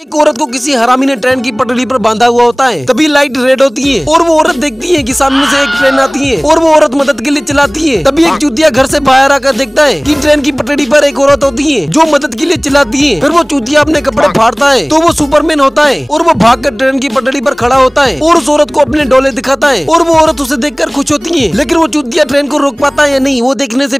एक औरत को किसी हरामी ने ट्रेन की पटरी पर बांधा हुआ होता है। तभी लाइट रेड होती है और वो औरत देखती है कि सामने से एक ट्रेन आती है और वो औरत मदद के लिए चलाती है। तभी एक चूतिया घर से बाहर आकर देखता है कि ट्रेन की पटरी पर एक औरत होती है जो मदद के लिए चिल्लाती है। फिर वो चूतिया अपने कपड़े फाड़ता है तो वो सुपरमैन होता है और वो भाग कर ट्रेन की पटरी पर खड़ा होता है और उस औरत को अपने डोले दिखाता है और वो औरत उसे देखकर खुश होती है। लेकिन वो चूतिया ट्रेन को रोक पाता है या नहीं, वो देखने से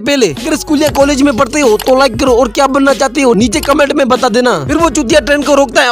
पहले अगर स्कूल या कॉलेज में पढ़ते हो तो लाइक करो और क्या बनना चाहते हो, नीचे कमेंट में बता देना। फिर वो चूतिया ट्रेन को रोकता है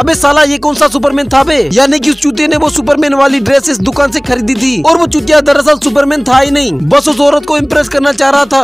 अबे साला, ये कौन सा सुपरमैन था बे? यानी कि उस चूते ने वो सुपरमैन वाली ड्रेस इस दुकान से खरीदी थी और वो चूतिया दरअसल सुपरमैन था ही नहीं। बस उस औरत को इम्प्रेस करना चाह रहा था।